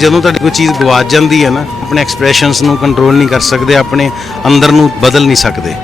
ਜਦੋਂ ਤੁਹਾਡੀ ਕੋਈ ਚੀਜ਼ ਗਵਾਚ ਜਾਂਦੀ ਹੈ ਨਾ, ਆਪਣੇ ਐਕਸਪ੍ਰੈਸ਼ਨਸ ਨੂੰ ਕੰਟਰੋਲ ਨਹੀਂ ਕਰ ਸਕਦੇ, ਆਪਣੇ ਅੰਦਰ ਨੂੰ ਬਦਲ ਨਹੀਂ ਸਕਦੇ।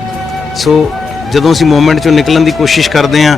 ਸੋ ਜਦੋਂ ਅਸੀਂ ਮੂਮੈਂਟ ਚੋਂ ਨਿਕਲਣ ਦੀ ਕੋਸ਼ਿਸ਼ ਕਰਦੇ ਹਾਂ,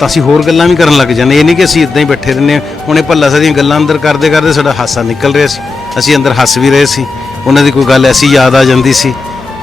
ਤਾਂ ਅਸੀਂ ਹੋਰ ਗੱਲਾਂ ਵੀ ਕਰਨ ਲੱਗ ਜਾਂਦੇ ਇਹ ਨਹੀਂ ਕਿ ਅਸੀਂ ਇਦਾਂ ਹੀ ਬੈਠੇ ਰਹਿੰਦੇ ਹਾਂ। ਹੁਣ ਇਹ ਭੱਲਾ ਸਾਡੀਆਂ ਗੱਲਾਂ ਅੰਦਰ ਕਰਦੇ ਕਰਦੇ ਸਾਡਾ ਹਾਸਾ ਨਿਕਲ ਰਿਹਾ ਸੀ। ਅਸੀਂ ਅੰਦਰ ਹੱਸ ਵੀ ਰਹੇ ਸੀ। ਉਹਨਾਂ ਦੀ ਕੋਈ ਗੱਲ ਐਸੀ ਯਾਦ ਆ ਜਾਂਦੀ ਸੀ।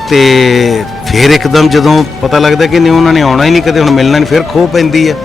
ਤੇ ਫਿਰ ਇੱਕਦਮ ਜਦੋਂ ਪਤਾ ਲੱਗਦਾ ਕਿ ਨਹੀਂ, ਉਹਨਾਂ ਨੇ ਆਉਣਾ ਹੀ ਨਹੀਂ ਕਦੇ, ਹੁਣ ਮਿਲਣਾ ਨਹੀਂ, ਫਿਰ ਖੋ ਪੈਂਦੀ ਹੈ।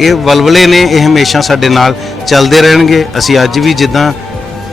ਇਹ ਵਲਵਲੇ ਨੇ, ਇਹ ਹਮੇਸ਼ਾ ਸਾਡੇ ਨਾਲ ਚੱਲਦੇ ਰਹਿਣਗੇ। ਅਸੀਂ ਅੱਜ ਵੀ ਜਿੱਦਾਂ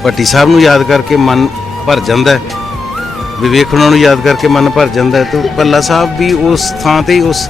ਭੱਟੀ ਸਾਹਿਬ ਨੂੰ ਯਾਦ ਕਰਕੇ ਮਨ ਭਰ ਜਾਂਦਾ ਹੈ। ਵਿਵੇਕ ਉਹਨਾਂ ਨੂੰ ਯਾਦ ਕਰਕੇ ਮਨ ਭਰ ਜਾਂਦਾ ਹੈ। ਤਾਂ ਭੱਲਾ ਸਾਹਿਬ ਵੀ ਉਸ ਥਾਂ ਤੇ ਉਸ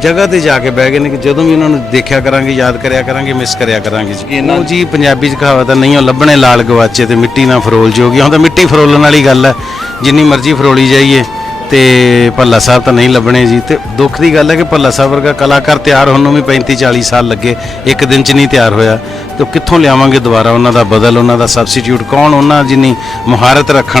ਜਗ੍ਹਾ ਤੇ ਜਾ ਕੇ ਬਹਿ ਗਏ ਨੇ ਕਿ ਜਦੋਂ ਵੀ ਉਹਨਾਂ ਨੂੰ ਦੇਖਿਆ ਕਰਾਂਗੇ ਯਾਦ ਕਰਿਆ ਕਰਾਂਗੇ ਮਿਸ ਕਰਿਆ ਕਰਾਂਗੇ ਜੀ। ਉਹ ਜੀ ਪੰਜਾਬੀ ਚ ਕਹਾਵਤ ਨਹੀਂ ਉਹ ਲੱਭਣੇ ਲਾਲ ਗਵਾਚੇ ਤੇ ਮਿੱਟੀ ਨਾਲ ਫਰੋਲ ਜੋਗੀ। ਹੁਣ ਤਾਂ ਮਿੱਟੀ ਫਰੋਲਣ ਵਾਲੀ ਗੱਲ ਹੈ। ਜਿੰਨੀ ਮਰਜ਼ੀ ਫਰੋਲੀ ਜਾਈਏ। ਤੇ ਭੱਲਾ ਸਾਹਿਬ ਤਾਂ ਨਹੀਂ ਲੱਭਣੇ ਜੀ। ਤੇ ਦੁੱਖ ਦੀ ਗੱਲ ਹੈ ਕਿ ਭੱਲਾ ਸਾਹਿਬ ਵਰਗਾ ਕਲਾਕਾਰ ਤਿਆਰ ਹੋਣ ਨੂੰ ਵੀ 35 40 ਸਾਲ ਲੱਗੇ, ਇੱਕ ਦਿਨ ਚ ਨਹੀਂ ਤਿਆਰ ਹੋਇਆ। ਤੇ ਉਹ ਕਿੱਥੋਂ ਲਿਆਵਾਂਗੇ ਦੁਬਾਰਾ? ਉਹਨਾਂ ਦਾ ਬਦਲ, ਉਹਨਾਂ ਦਾ ਸਬਸਟੀਟਿਊਟ ਕੌਣ? ਉਹਨਾਂ ਜਿੰਨੀ ਮੁਹਾਰਤ ਰੱਖਣ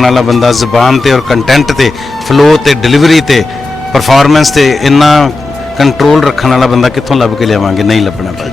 ਵਾਲਾ ਬੰਦਾ ਜ਼ੁਬਾਨ ਤੇ ਔਰ ਕੰਟੈਂਟ ਤੇ ਫਲੋ ਤੇ ਡਿਲੀਵਰੀ ਤੇ ਪਰਫਾਰਮੈਂਸ ਤੇ ਇੰਨਾ ਕੰਟਰੋਲ ਰੱਖਣ ਵਾਲਾ ਬੰਦਾ ਕਿੱਥੋਂ ਲੱਭ ਕੇ ਲਿਆਵਾਂਗੇ? ਨਹੀਂ ਲੱਭਣਾ ਭਾਜੀ।